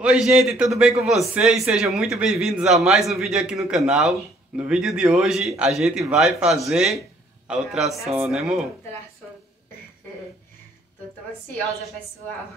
Oi gente, tudo bem com vocês? Sejam muito bem-vindos a mais um vídeo aqui no canal. No vídeo de hoje a gente vai fazer a ultrassom, né amor? Ultrassom. Tô tão ansiosa, pessoal.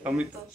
Vamos- tô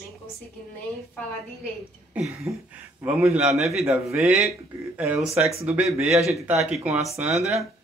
nem conseguindo nem falar direito. Vamos lá, né vida? Ver é, o sexo do bebê. A gente tá aqui com a Sandra,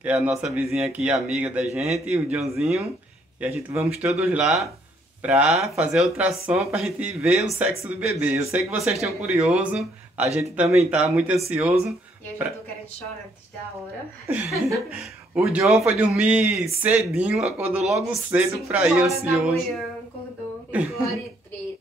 que é a nossa vizinha aqui, amiga da gente, o Johnzinho. E a gente vamos todos lá pra fazer a ultrassom pra gente ver o sexo do bebê. Eu sei que vocês estão curiosos, a gente também tá muito ansioso. E eu já Pra- tô querendo chorar antes da hora. O John foi dormir cedinho, acordou logo cedo pra ir horas da ansioso. manhã, acordou. 5 horas 13.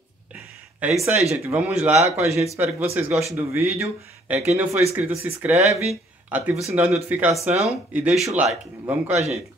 É isso aí, gente. Vamos lá com a gente. Espero que vocês gostem do vídeo. É, quem não for inscrito, se inscreve, ativa o sinal de notificação e deixa o like. Vamos com a gente.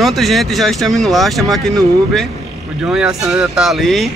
Pronto, gente, já estamos indo lá, estamos aqui no Uber. O John e a Sandra tá ali,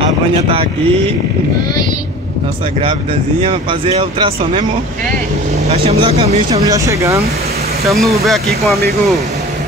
a Vânia tá aqui, Oi. nossa grávidazinha, vai fazer a ultrassom, né amor? É. Já estamos a caminho, estamos já chegando. Estamos no Uber aqui com o amigo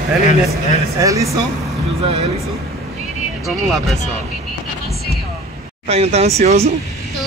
Ellison, Ellison, José Ellison. Vamos lá, pessoal. O pai não tá ansioso? Tô.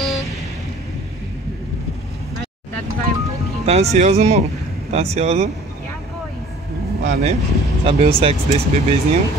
Tá ansioso, amor? Tá ansioso? E a voz? Vamos né? Saber o sexo desse bebezinho.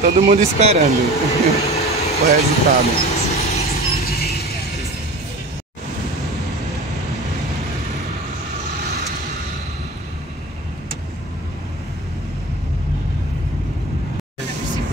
Todo mundo esperando o resultado.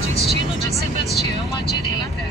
Destino de Sebastião à direita.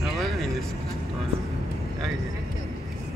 Ela vai vir nesse consultório. Aí.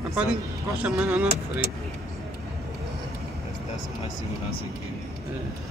Mas pode encostar mais lá na frente. Dá mais aqui.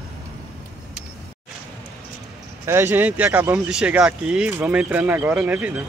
É, gente, acabamos de chegar aqui. Vamos entrando agora, né, vida?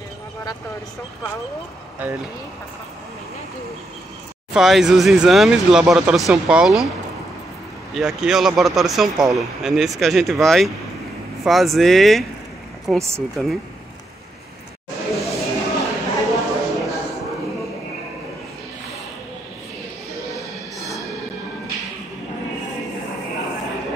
É o Laboratório São Paulo. É ele. Também, né? Faz os exames do Laboratório São Paulo. E aqui é o Laboratório São Paulo. É nesse que a gente vai fazer a consulta, né?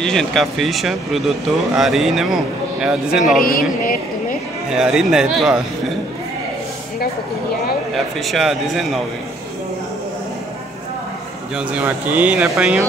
Aqui, gente, com a ficha pro doutor Ari, né, amor? É a 19, né? Neto, né? É Ari Neto, ó. Água. É a ficha 19. Joãozinho aqui, né, painho?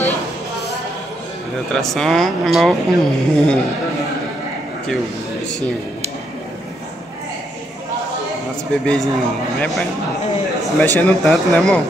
Fazer ultrassom, amor. Aqui o bichinho. Nosso bebezinho, né, pai? Se mexendo tanto, né, amor?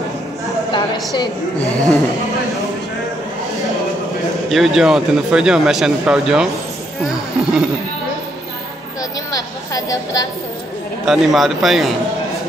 Tá mexendo? E o John, tu não foi, John? Mexendo pra o John? Tô animado pra fazer a ultrassom. Tá animado, pai?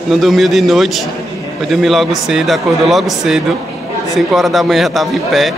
Não dormiu de noite, foi dormir logo cedo, acordou logo cedo. 5 horas da manhã já tava em pé.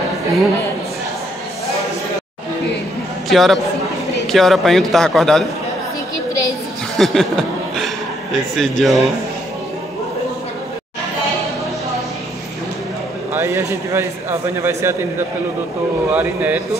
Que hora, que hora, pai, tu tava acordado? 5 e 13. Esse John. Aí a gente vai, a Vânia vai ser atendida pelo Dr. Ari Neto,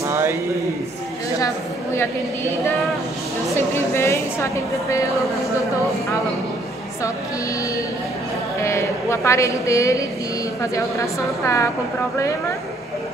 mas Eu já fui atendida, eu sempre venho sou atendida pelo Dr. Alan. Só que é, o aparelho dele de fazer a ultrassom tá com problema,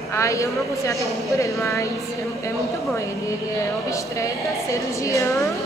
aí eu não consigo atender por ele, mas é, é muito bom ele. Ele é obstetra, cirurgião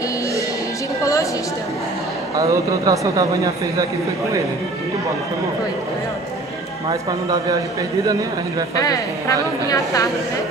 e ginecologista. a outra ultrassom que a Vânia fez aqui foi com ele. Muito bom, não foi bom? Foi, foi ótimo. Mas para não dar viagem perdida, né? A gente vai fazer É, com o não vir à tarde, né?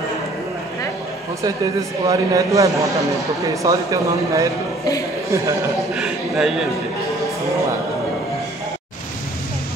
né? Com certeza esse- o Ari Neto é bom também, porque só de ter o nome Neto. né, gente? Vamos lá.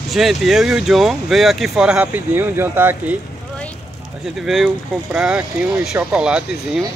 Gente, eu e o John veio aqui fora rapidinho, o John tá aqui. Oi. A gente veio comprar aqui um chocolatezinho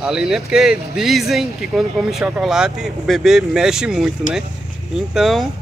ali, né? Porque dizem que quando come chocolate o bebê mexe muito, né? Então,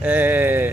é,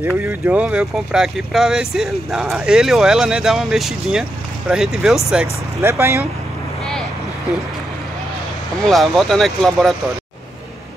Eu e o John veio comprar aqui pra ver se ele, dá ele ou ela, né, dá uma mexidinha pra gente ver o sexo. Né, painho? É. Vamos lá, voltando aqui pro laboratório.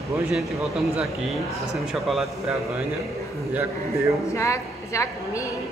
Bom, gente, voltamos aqui. Passando chocolate pra Vânia. Já comeu. Já, já comi,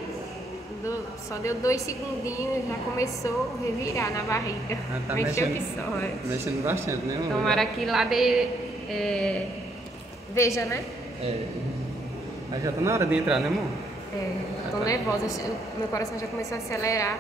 do- só deu dois segundinhos, já começou a revirar na barriga. Ah, tá Mexeu mexendo. que só, é. Mexendo bastante, né? Tomara que lá dê. é, veja, né? É. Aí já tá na hora de entrar, né, amor? É, tô nervosa, eu- meu coração já começou a acelerar.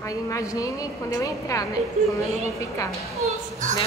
Aí imagine quando eu entrar, né? Como eu não vou ficar. Né?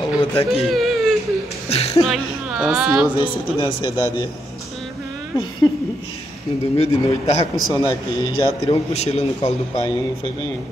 Olha o outro aqui. Tá Animado. ansioso, esse tudo é ansiedade. Uhum. Não dormiu de noite, tava com sono aqui. Já tirou um cochilo no colo do pai, não foi bem.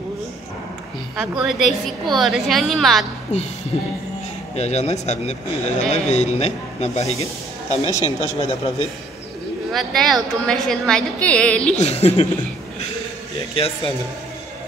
Acordei 5 horas, já animado. Já já nós sabemos, né? pai? Já já nós vê ele, né? Na barriga. Tá mexendo, tu acha que vai dar pra ver? Até eu tô mexendo mais do que ele. E aqui é a Sandra,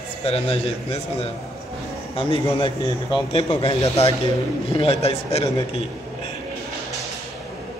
esperando a gente, né, Sandra? Amigona aqui, faz um tempão que a gente já tá aqui, vai estar esperando aqui.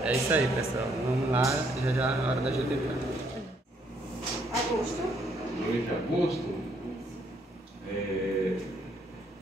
É isso aí, pessoal. Vamos lá, já já é hora da gente entrar. 8 de agosto, é,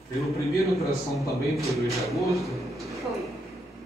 pelo primeiro ultrassom também foi 2 de agosto? Foi.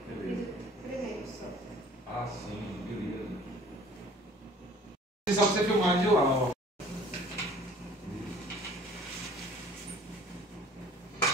Beleza. Primeiro só. Ah, sim, beleza. Só pra você filmar de lá, ó.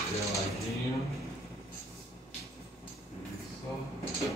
Geladinho. Isso. Vamos lá.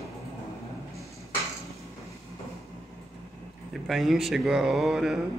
Chegou a hora.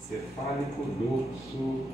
Cefálico, dorso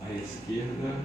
à esquerda.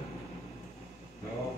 Então,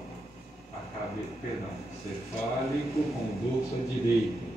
a cabeça, perdão, cefálico com dorso à direita.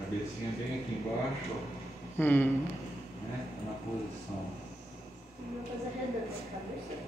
Cabecinha bem aqui embaixo, ó, Hum. né? Na posição. Uma coisa redonda cabeça.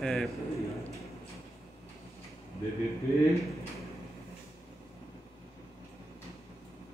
É. Isso aí, ó. DVP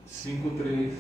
53.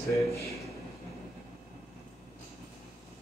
sete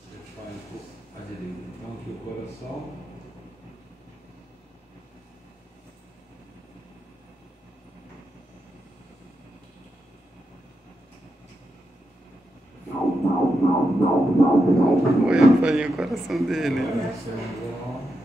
cefálico à direita. Então aqui o coração. Oi, foi o coração dele. Né?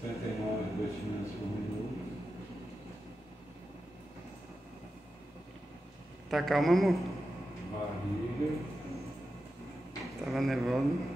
59 batimentos por minuto. Tá calma, amor? Barriga. Tava nervosa.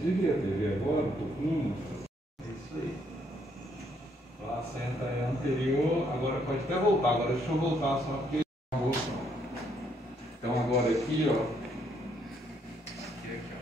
Desliguei a TV agora, um pouquinho. É isso aí. Lá senta é anterior, agora pode até voltar, agora deixa eu voltar só porque a bolsa. Então agora aqui, ó. Aqui, aqui,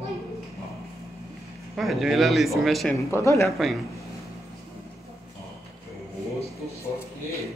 ó. Ó. Olha, ele ali se mexendo. Não pode olhar, painho. Ó, é o rosto, só que.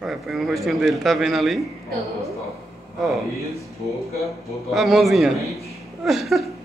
Olha, põe o rostinho dele, tá vendo ali? Ó, o rosto, ó. Ó. Nariz, boca, botou A mãozinha.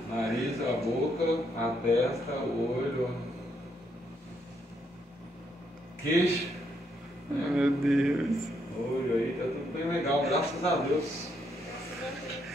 Nariz, a boca, a testa, o olho. Queixo. Ai, meu Deus. Olho aí, tá tudo bem legal, graças a Deus.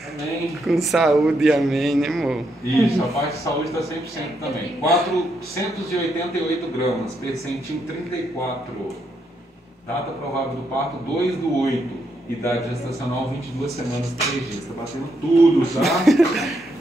Amém. Com saúde, amém, né, amor? Isso, a parte de saúde está 100% também. 488 gramas, percentil 34. Data provável do parto 2 do 8. Idade gestacional 22 semanas 3 dias. Tá batendo tudo, tá?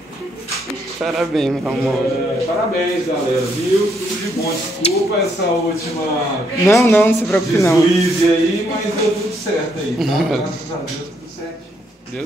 Parabéns, meu amor. É, parabéns, galera, viu? Tudo de bom. Desculpa essa última Não, não, não se preocupe não. aí, mas deu tudo certo aí, tá? Graças a Deus, tudo certo. Deus.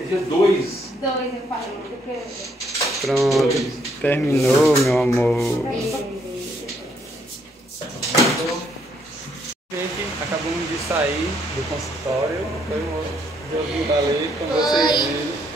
É dia 2. Dois, eu falei. porque- Pronto, terminou, meu amor. Gente, acabamos de sair do consultório. Foi um joguinho balé, como vocês viram.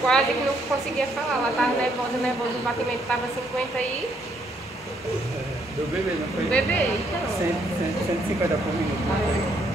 Quase que não conseguia falar. Ela tava nervosa, nervosa. O batimento tava 50 e. do bebê, não foi? Bebê, então. 100, 100, 150 por minuto.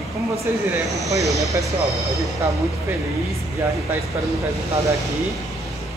E como vocês viram, acompanhou, né, pessoal? A gente está muito feliz, já a gente está esperando o resultado aqui.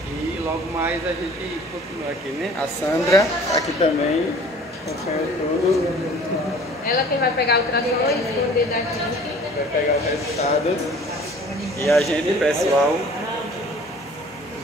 E logo mais a gente continua aqui, né? A Sandra aqui também, acompanhou tudo. Ela quem vai pegar o tração e vai pegar o resultado. E a gente, pessoal,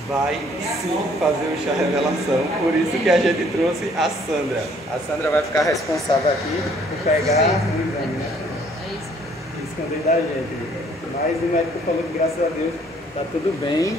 vai sim fazer o chá revelação. Por isso que a gente trouxe a Sandra. A Sandra vai ficar responsável aqui por pegar o exame, né? É isso. Esconder da gente. Mas o médico falou que graças a Deus tá tudo bem,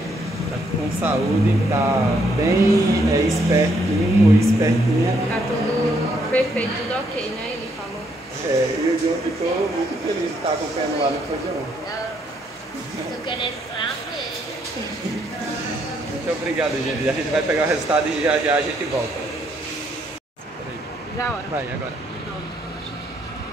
tá com saúde, tá bem é, espertinho espertinha. Tá tudo perfeito, tudo ok, né? Ele falou. É, e o John ficou muito feliz de estar acompanhando lá no Fojão. Tô querendo saber. Muito obrigado, gente. A gente vai pegar o resultado e já já a gente volta. Já a hora. Vai, agora.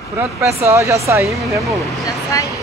Pronto, pessoal, já saímos, né, amor? Já saiu.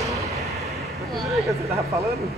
O que você tava falando?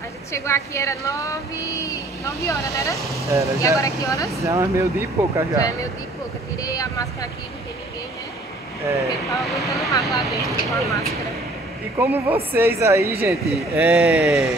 A gente chegou aqui, era 9, 9 horas, né? Era? Era, E já, agora que horas? já é umas meio dia e pouca já. Já é meio dia e pouca. Tirei a máscara aqui, não tem ninguém, né? É. Porque tava aguentando rápido lá dentro com a máscara. E como vocês aí, gente, é,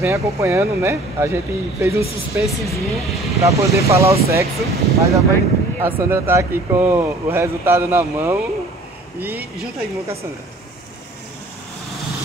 vem acompanhando, né? A gente fez um suspensezinho para poder falar o sexo, mas a, mãe- a Sandra tá aqui com o resultado na mão. E junta aí, com a Sandra.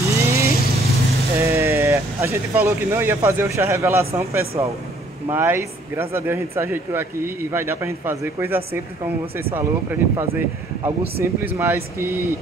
E é, a gente falou que não ia fazer o chá revelação, pessoal. Mas, graças a Deus, a gente se ajeitou aqui e vai dar pra gente fazer coisa simples, como vocês falou, pra gente fazer algo simples, mas que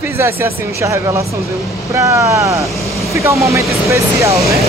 fizesse assim um chá revelaçãozinho pra ficar um momento especial, né?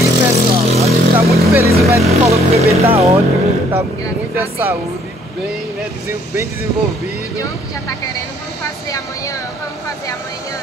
E pessoal, a gente tá muito feliz, o médico falou que o bebê tá ótimo, tá com Graças muita saúde, bem, né, bem desenvolvido. John que já tá querendo, vamos fazer amanhã, vamos fazer amanhã.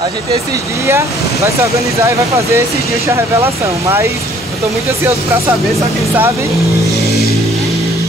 A gente esses dias vai se organizar e vai fazer esse dia o chá revelação, mas eu tô muito ansioso pra saber, só quem sabe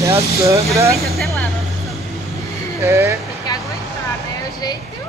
é a Sandra. É, Tem que aguentar, né? O jeito.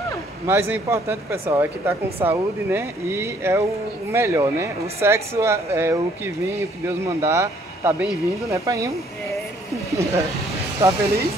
Mas o importante, pessoal, é que tá com saúde, né? E é o, o melhor, né? O sexo é, é o que vem, o que Deus mandar, tá bem-vindo, né, painho? É. tá feliz?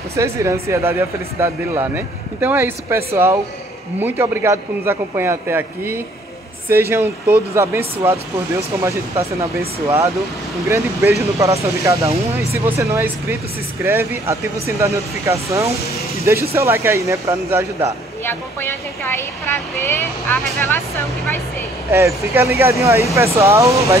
Vocês viram a ansiedade e a felicidade dele lá, né? Então é isso, pessoal. Muito obrigado por nos acompanhar até aqui. Sejam todos abençoados por Deus, como a gente está sendo abençoado. Um grande beijo no coração de cada um. E se você não é inscrito, se inscreve, ativa o sino da notificação e deixa o seu like aí, né, para nos ajudar. E acompanha a gente aí pra ver a revelação que vai ser. É, fica ligadinho aí, pessoal. Vai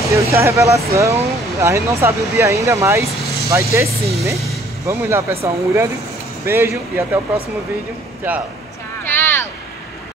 ter o chá revelação. A gente não sabe o dia ainda, mas vai ter sim, né? Vamos lá, pessoal. Um grande beijo e até o próximo vídeo. Tchau.